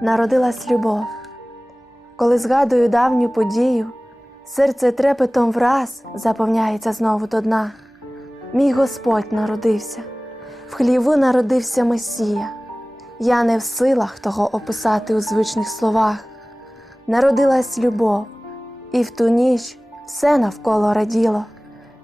народилась любов. Коли згадую давню подію, серце трепетом враз заповняється знову до дна. Мій Господь народився, в хліву народився Месія. Я не в силах того описати у звичних словах. Народилась любов, і в ту ніч все навколо раділо.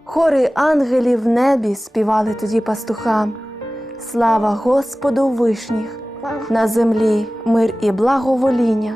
Хори ангелів в небі співали тоді пастухам. Слава Господу вишніх, на землі мир і благовоління.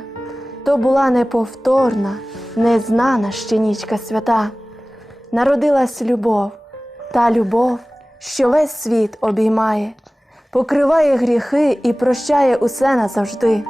То була неповторна, незнана ще нічка свята. Народилась любов, та любов, що весь світ обіймає, покриває гріхи і прощає усе назавжди.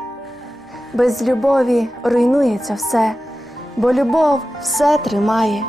Без любові руйнується все, бо любов все тримає,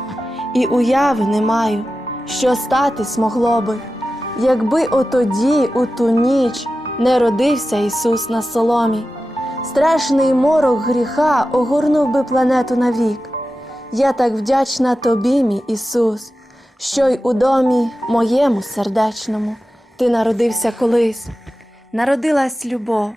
і уяви не маю, що статись могло би, якби отоді, у ту ніч, не родився Ісус на соломі. Страшний морок гріха огорнув би планету навік. Я так вдячна тобі, мій Ісус, що й у домі моєму сердечному ти народився колись, народилась любов,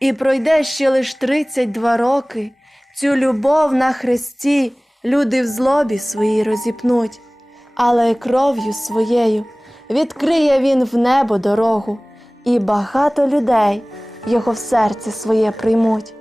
і пройде ще лиш 32 роки. Цю любов на хресті люди в злобі своїй розіпнуть, але кров'ю своєю відкриє він в небо дорогу, і багато людей його в серце своє приймуть.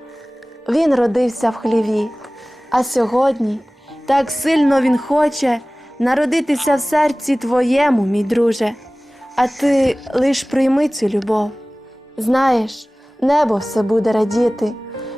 Він родився в хліві, а сьогодні так сильно він хоче народитися в серці твоєму, мій друже, а ти лиш прийми цю любов. Знаєш, небо все буде радіти,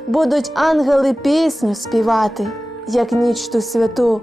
будуть ангели пісню співати, як ніч ту святу.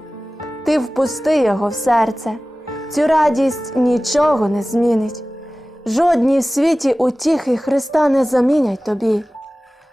Ти впусти його в серце, цю радість нічого не змінить. Жодні в світі утіхи Христа не замінять тобі.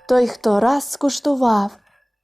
Той, хто раз скуштував,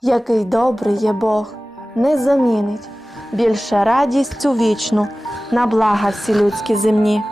який добрий є Бог, не замінить більше радість цю вічну на блага всі людські земні.